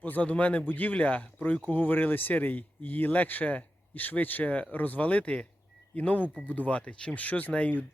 Позаду мене будівля, про яку говорили Сирий, її легше і швидше розвалити і нову побудувати, чим що з нею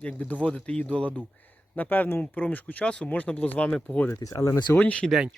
якби доводити її до ладу. На певному проміжку часу можна було з вами погодитись. Але на сьогоднішній день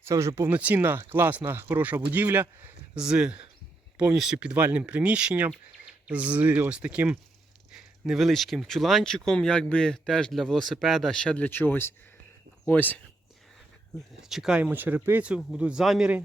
це вже повноцінна, класна, хороша будівля з повністю підвальним приміщенням, з ось таким невеличким чуланчиком, якби теж для велосипеда, ще для чогось. Ось чекаємо черепицю, будуть заміри.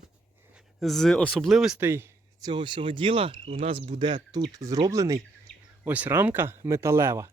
З особливостей цього всього діла у нас буде тут зроблений ось рамка металева.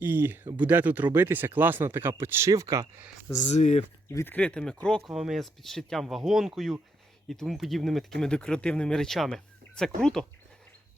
І буде тут робитися класна така підшивка з відкритими кроквами, з підшиттям вагонкою і тому подібними такими декоративними речами. Це круто.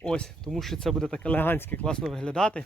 Ось, тому що це буде так елегантське, класно виглядати.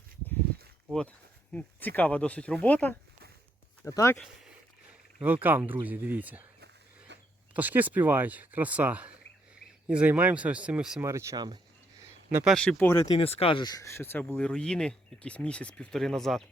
От. Цікава досить робота. А так, велкам, друзі, дивіться. Пташки співають, краса. І займаємося ось цими всіма речами. На перший погляд і не скажеш, що це були руїни якийсь місяць-півтори назад.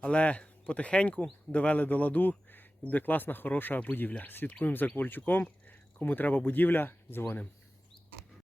Але потихеньку довели до ладу і буде класна, хороша будівля. Слідкуємо за Ковальчуком. Кому треба будівля, дзвонимо.